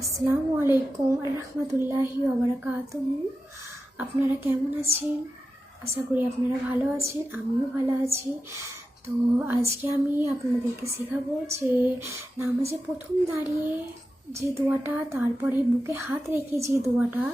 আসসালামু আলাইকুম রহমতুল্লাহি ওবরাকাতুহু আপনারা কেমন আছেন? আশা করি আপনারা ভালো আছেন, আমিও ভালো আছি। তো আজকে আমি আপনাদেরকে শেখাবো যে নামাজে প্রথম দাঁড়িয়ে যে দোয়াটা, তারপরে বুকে হাত রেখে যে দোয়াটা,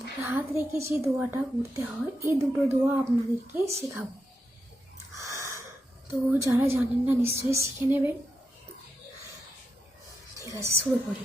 বুকে হাত রেখে যে দোয়াটা করতে হয়, এই দুটো দোয়া আপনাদেরকে শেখাবো। তো যারা জানেন না, নিশ্চয়ই শিখে নেবেন। ঠিক আছে, শুরু করি।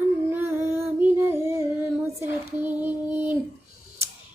মুসরিফিন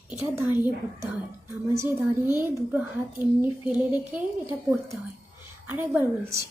এটা দাঁড়িয়ে পড়তে হয়। নামাজে দাঁড়িয়ে দুটো হাত এমনি ফেলে রেখে এটা পড়তে হয়। আর একবার বলছি।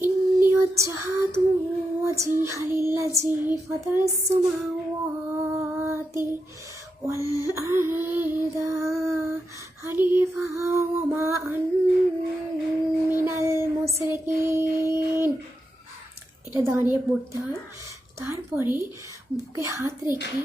ইন্নি অজাহাতু ওয়াজি হালিল্লাজি ফাতারাস সামাওয়াতি ওয়াল আরদা হানিফা ওয়া মা আন মিনাল মুশরিকিন এটা দাঁড়িয়ে পড়তে হয়। তারপরে বুকে হাত রেখে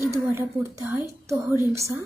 এই দোয়াটা পড়তে হয় তোহরিমসা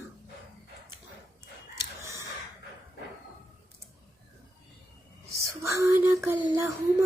سبحانك اللهم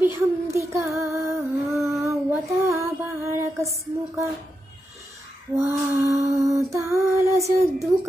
بحمدك وتبارك اسمك وتعالى جدك